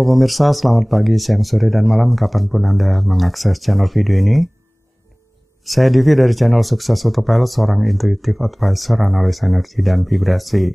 Halo pemirsa, selamat pagi, siang, sore, dan malam kapan pun Anda mengakses channel video ini. Saya Divi dari channel Sukses Autopilot, seorang intuitive advisor, analis energi, dan vibrasi.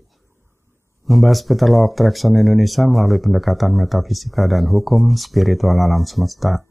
Membahas seputar Law of Attraction Indonesia melalui pendekatan metafisika dan hukum spiritual alam semesta.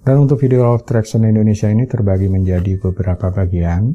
Dan untuk video Law of Attraction Indonesia ini terbagi menjadi beberapa bagian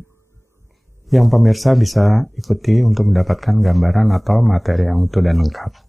yang pemirsa bisa ikuti untuk mendapatkan gambaran atau materi yang utuh dan lengkap.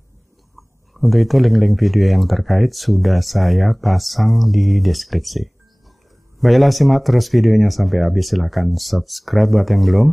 Untuk itu link-link video yang terkait sudah saya pasang di deskripsi. Baiklah simak terus videonya sampai habis silahkan subscribe buat yang belum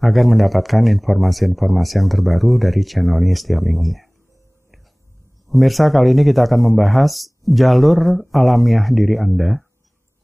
agar mendapatkan informasi-informasi yang terbaru dari channel ini setiap minggunya. Pemirsa, kali ini kita akan membahas jalur alamiah diri Anda,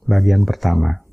bagian pertama.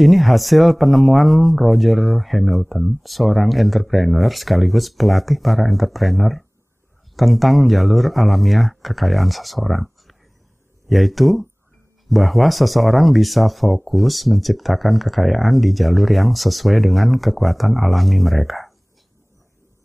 Ini hasil penemuan Roger Hamilton, seorang entrepreneur sekaligus pelatih para entrepreneur tentang jalur alamiah kekayaan seseorang, yaitu bahwa seseorang bisa fokus menciptakan kekayaan di jalur yang sesuai dengan kekuatan alami mereka.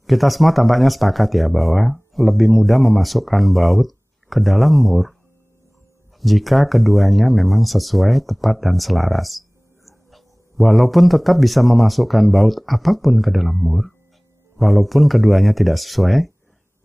Kita semua tampaknya sepakat ya bahwa lebih mudah memasukkan baut ke dalam mur jika keduanya memang sesuai, tepat, dan selaras. Walaupun tetap bisa memasukkan baut apa pun ke dalam mur, walaupun keduanya tidak sesuai,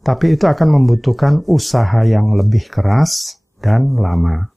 tapi itu akan membutuhkan usaha yang lebih keras dan lama.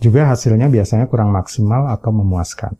Juga hasilnya biasanya kurang maksimal atau memuaskan.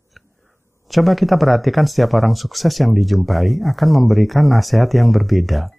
Coba kita perhatikan setiap orang sukses yang dijumpai akan memberikan nasihat yang berbeda.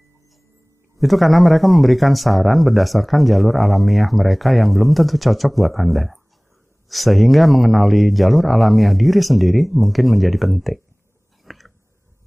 Itu karena mereka memberikan saran berdasarkan jalur alamiah mereka yang belum tentu cocok buat Anda. Sehingga mengenali jalur alamiah diri sendiri mungkin menjadi penting.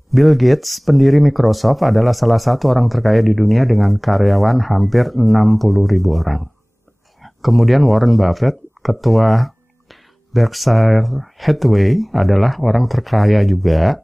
Bill Gates, pendiri Microsoft, adalah salah satu orang terkaya di dunia dengan karyawan hampir 60 ribu orang. Kemudian Warren Buffett, ketua Berkshire Hathaway, adalah orang terkaya juga,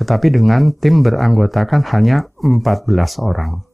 tetapi dengan tim beranggotakan hanya 14 orang.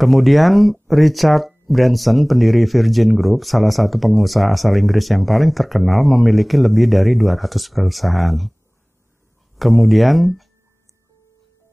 Kemudian Richard Branson, pendiri Virgin Group, salah satu pengusaha asal Inggris yang paling terkenal, memiliki lebih dari 200 perusahaan. Kemudian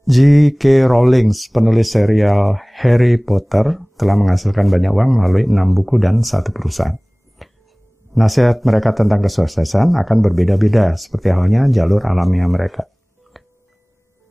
J.K. Rowling, penulis serial Harry Potter, telah menghasilkan banyak uang melalui enam buku dan satu perusahaan. Nasihat mereka tentang kesuksesan akan berbeda-beda, seperti halnya jalur alamiah mereka.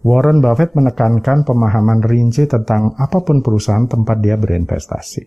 Warren Buffett menekankan pemahaman rinci tentang apa pun perusahaan tempat dia berinvestasi.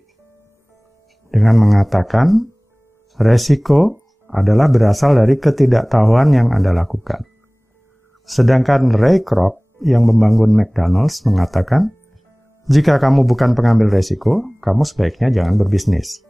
Dengan mengatakan, resiko adalah berasal dari ketidaktahuan yang Anda lakukan. Sedangkan Ray Kroc yang membangun McDonald's mengatakan, jika kamu bukan pengambil resiko, kamu sebaiknya jangan berbisnis.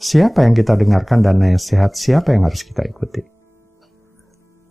Siapa yang kita dengarkan dan nasihat siapa yang harus kita ikuti?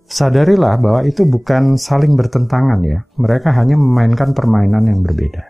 Sadarilah bahwa itu bukan saling bertentangan ya, mereka hanya memainkan permainan yang berbeda.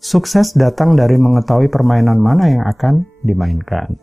Sukses datang dari mengetahui permainan mana yang akan dimainkan.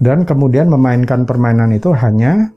Dan kemudian memainkan permainan itu hanya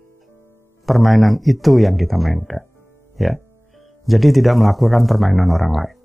permainan itu yang kita mainkan. Ya. Jadi tidak melakukan permainan orang lain.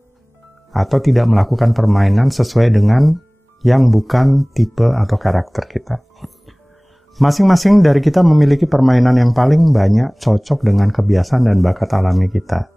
Atau tidak melakukan permainan sesuai dengan yang bukan tipe atau karakter kita. Masing-masing dari kita memiliki permainan yang paling banyak cocok dengan kebiasaan dan bakat alami kita.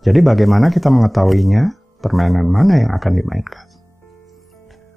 Jadi bagaimana kita mengetahuinya, permainan mana yang akan dimainkan?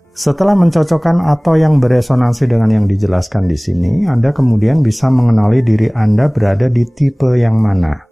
Setelah mencocokkan atau yang beresonansi dengan yang dijelaskan di sini, Anda kemudian bisa mengenali diri Anda berada di tipe yang mana.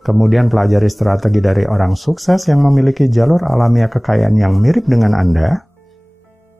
Kemudian pelajari strategi dari orang sukses yang memiliki jalur alamiah kekayaan yang mirip dengan Anda.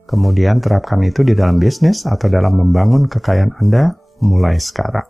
Kemudian terapkan itu di dalam bisnis atau dalam membangun kekayaan Anda mulai sekarang.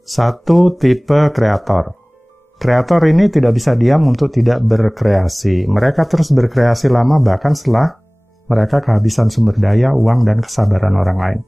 Satu tipe kreator. Kreator ini tidak bisa diam untuk tidak berkreasi. Mereka terus berkreasi lama bahkan setelah mereka kehabisan sumber daya, uang, dan kesabaran orang lain.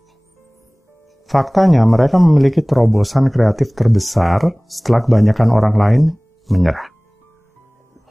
Faktanya, mereka memiliki terobosan kreatif terbesar setelah kebanyakan orang lain menyerah.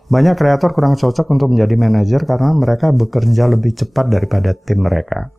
Banyak kreator kurang cocok untuk menjadi manajer karena mereka bekerja lebih cepat daripada tim mereka.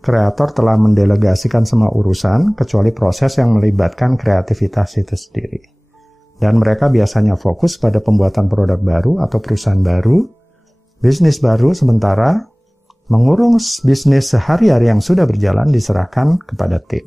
Kreator telah mendelegasikan semua urusan, kecuali proses yang melibatkan kreativitas itu sendiri dan mereka biasanya fokus pada pembuatan produk baru atau perusahaan baru, bisnis baru sementara mengurus bisnis sehari-hari yang sudah berjalan diserahkan kepada tim.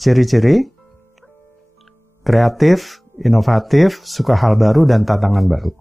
Ciri-ciri kreatif inovatif, suka hal baru dan tantangan baru.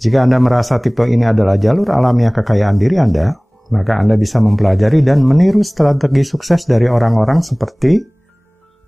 Jika Anda merasa tipe ini adalah jalur alamiah kekayaan diri Anda, maka Anda bisa mempelajari dan meniru strategi sukses dari orang-orang seperti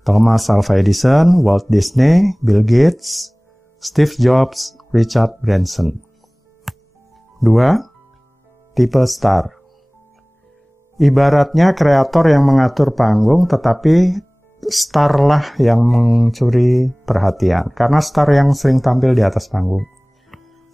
Thomas Alva Edison, Walt Disney, Bill Gates, Steve Jobs, Richard Branson. 2. Tipe star. Ibaratnya kreator yang mengatur panggung, tetapi star lah yang mencuri perhatian. Karena star yang sering tampil di atas panggung.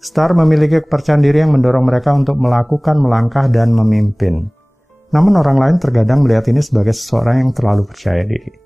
Star memiliki kepercayaan diri yang mendorong mereka untuk melakukan, melangkah, dan memimpin. Namun orang lain terkadang melihat ini sebagai seseorang yang terlalu percaya diri.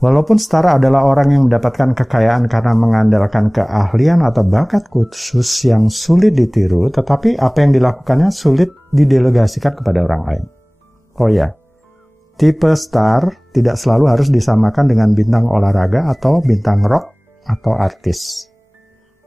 Walaupun setara adalah orang yang mendapatkan kekayaan karena mengandalkan keahlian atau bakat khusus yang sulit ditiru, tetapi apa yang dilakukannya sulit didelegasikan kepada orang lain. Oh ya, tipe star tidak selalu harus disamakan dengan bintang olahraga atau bintang rock atau artis.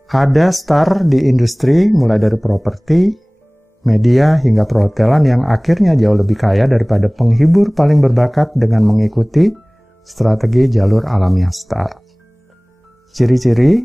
Ada star di industri mulai dari properti, media hingga perhotelan yang akhirnya jauh lebih kaya daripada penghibur paling berbakat dengan mengikuti strategi jalur alamiah star. Ciri-ciri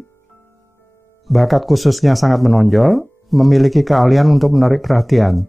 bakat khususnya sangat menonjol, memiliki keahlian untuk menarik perhatian,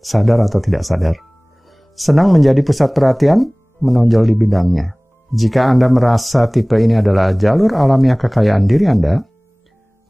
sadar atau tidak sadar. Senang menjadi pusat perhatian, menonjol di bidangnya. Jika Anda merasa tipe ini adalah jalur alamiah kekayaan diri Anda,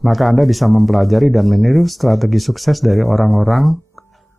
maka Anda bisa mempelajari dan meniru strategi sukses dari orang-orang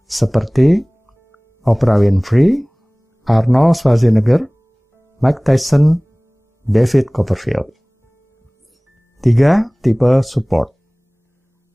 seperti Oprah Winfrey, Arnold Schwarzenegger, Mike Tyson, David Copperfield. 3. Tipe support.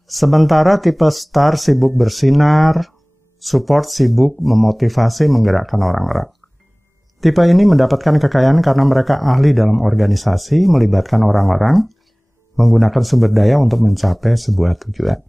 Sementara tipe star sibuk bersinar, support sibuk memotivasi menggerakkan orang-orang. Tipe ini mendapatkan kekayaan karena mereka ahli dalam organisasi, melibatkan orang-orang, menggunakan sumber daya untuk mencapai sebuah tujuan.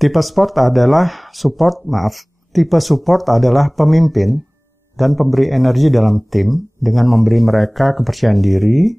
Tipe support adalah support, maaf, tipe support adalah pemimpin dan pemberi energi dalam tim dengan memberi mereka kepercayaan diri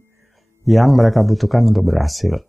yang mereka butuhkan untuk berhasil.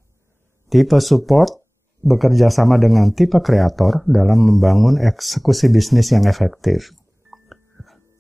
Tipe support bekerja sama dengan tipe kreator dalam membangun eksekusi bisnis yang efektif.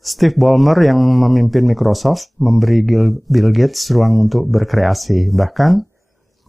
Steve Ballmer yang memimpin Microsoft memberi Bill Gates ruang untuk berkreasi. Bahkan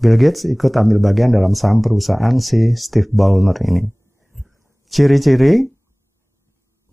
Bill Gates ikut ambil bagian dalam saham perusahaan si Steve Ballmer ini. Ciri-ciri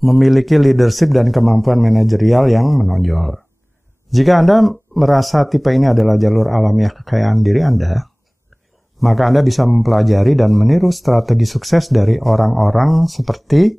memiliki leadership dan kemampuan manajerial yang menonjol. Jika Anda merasa tipe ini adalah jalur alamiah kekayaan diri Anda, maka Anda bisa mempelajari dan meniru strategi sukses dari orang-orang seperti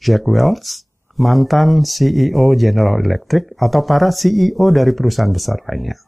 Jack Welch, mantan CEO General Electric, atau para CEO dari perusahaan besar lainnya.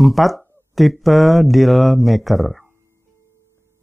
4. Tipe deal maker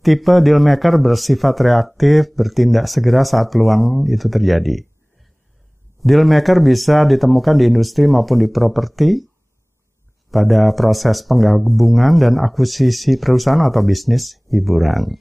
Tipe dealmaker bersifat reaktif, bertindak segera saat peluang itu terjadi. Dealmaker bisa ditemukan di industri maupun di properti, pada proses penggabungan dan akuisisi perusahaan atau bisnis hiburan.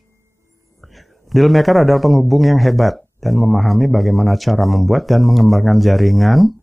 Dealmaker adalah penghubung yang hebat dan memahami bagaimana cara membuat dan mengembangkan jaringan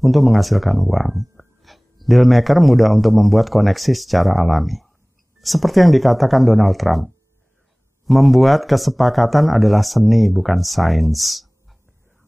untuk menghasilkan uang. Dealmaker mudah untuk membuat koneksi secara alami. Seperti yang dikatakan Donald Trump, Membuat kesepakatan adalah seni, bukan sains.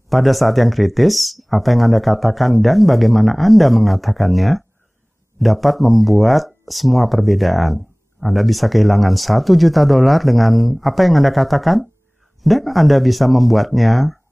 Pada saat yang kritis, apa yang Anda katakan dan bagaimana Anda mengatakannya dapat membuat semua perbedaan. Anda bisa kehilangan satu juta dolar dengan apa yang Anda katakan, dan Anda bisa membuatnya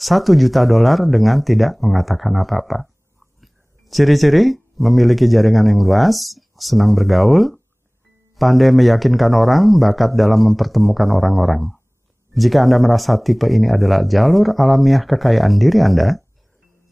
satu juta dolar dengan tidak mengatakan apa-apa. Ciri-ciri memiliki jaringan yang luas, senang bergaul, pandai meyakinkan orang, bakat dalam mempertemukan orang-orang. Jika Anda merasa tipe ini adalah jalur alamiah kekayaan diri Anda,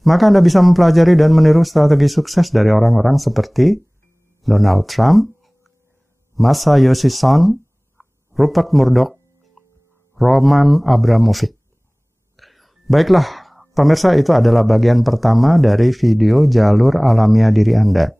maka Anda bisa mempelajari dan meniru strategi sukses dari orang-orang seperti Donald Trump, Masayoshi Son, Rupert Murdoch, Roman Abramovich. Baiklah, pemirsa itu adalah bagian pertama dari video jalur alamiah diri Anda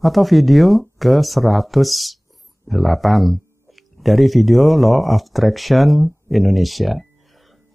atau video ke 100 8 dari video Law of Attraction Indonesia.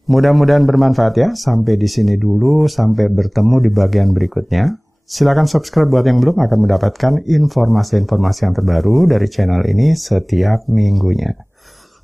Mudah-mudahan bermanfaat ya. Sampai di sini dulu, sampai bertemu di bagian berikutnya. Silakan subscribe buat yang belum akan mendapatkan informasi-informasi yang terbaru dari channel ini setiap minggunya.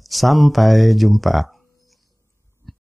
Sampai jumpa.